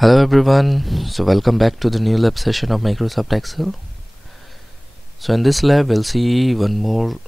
Hello everyone, so welcome back to the new lab session of Microsoft Excel. So in this lab we'll see one more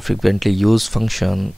frequently used function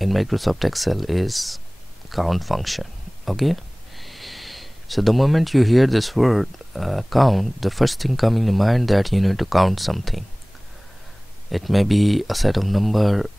in Microsoft Excel is count function okay? So the moment you hear this word uh, count the first thing coming to mind that you need to count something. It may be a set of number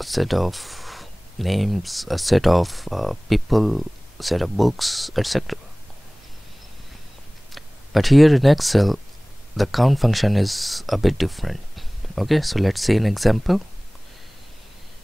a set of names a set of uh, people set of books etc but here in Excel the count function is a bit different. Okay so let's see an example.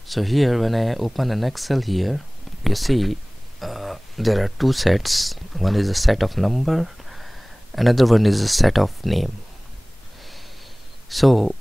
So here when I open an Excel here you see uh, there are two sets. One is a set of number another one is a set of name. So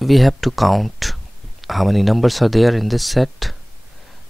we have to count how many numbers are there in this set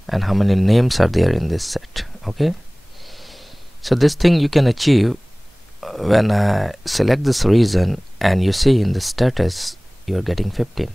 and how many names are there in this set okay? So this thing you can achieve uh, when I select this region and you see in the status you are getting 15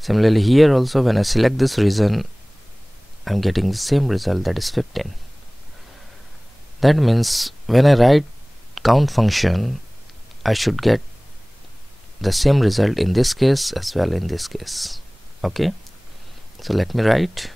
similarly here also when I select this region I'm getting the same result that is 15 that means when I write count function I should get the same result in this case as well in this case okay? So let me write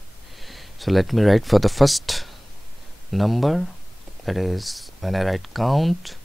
so let me write for the first number that is when I write count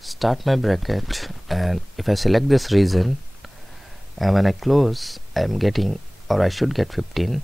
start my bracket and if I select this region and when I close I am getting or I should get 15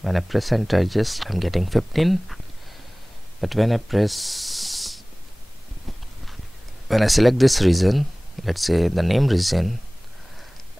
when I press enter just I'm getting 15 but when I press when I select this region let's say the name region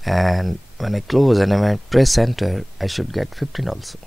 and when I close and when I press enter I should get 15 also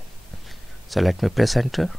so let me press enter.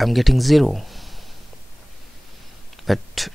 I'm getting 0 but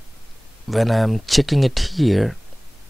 when I'm checking it here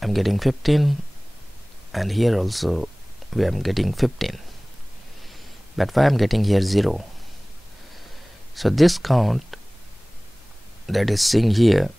I'm getting 15 and here also we am getting 15 but why I'm getting here 0 so this count that is seeing here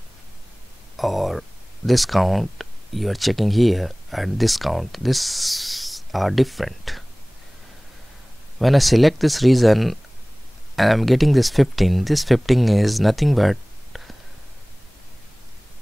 or this count you are checking here and this count this are different when I select this region and I'm getting this 15 this 15 is nothing but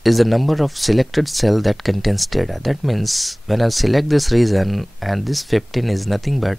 is the number of selected cell that contains data. That means when I select this region and this 15 is nothing but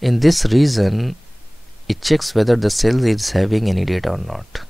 in this region it checks whether the cell is having any data or not.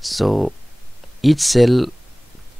So each cell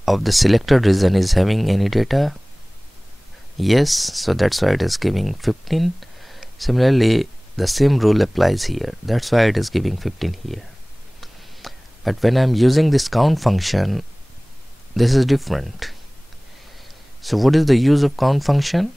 of the selected region is having any data? Yes so that's why it is giving 15 similarly the same rule applies here. That's why it is giving 15 here. But when I'm using this count function this is different. So what is the use of count function?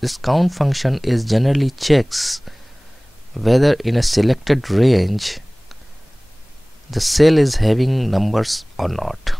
This count function is generally checks whether in a selected range the cell is having numbers or not.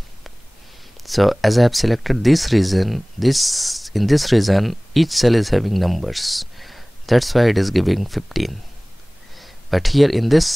So as I have selected this region this in this region each cell is having numbers that's why it is giving 15 but here in this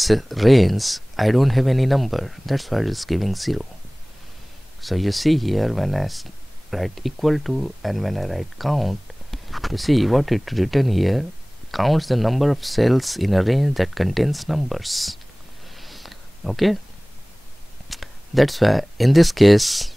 range I don't have any number. That's why it is giving 0 so you see here when I write equal to and when I write count you see what it written here counts the number of cells in a range that contains numbers. Okay? That's why in this case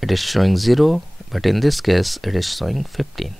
it is showing 0 but in this case it is showing 15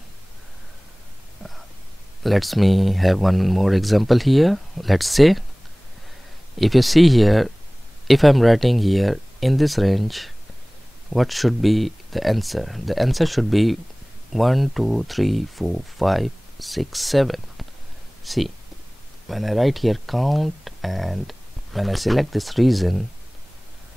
let's me have one more example here. Let's say if you see here if I'm writing here in this range what should be the answer? The answer should be 1 2 3 4 5 6 7 see when I write here count and when I select this region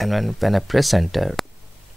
and when, when I press enter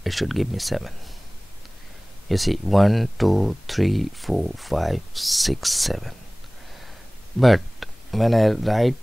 it should give me 7 you see 1 2 3 4 5 6 7 but when I write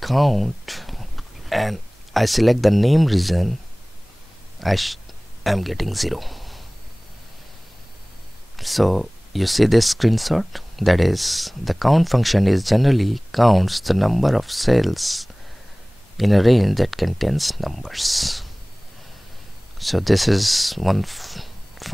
count and I select the name region I am getting 0 so you see this screenshot? That is the count function is generally counts the number of cells in a range that contains numbers. So this is one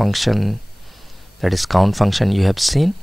function that is count function you have seen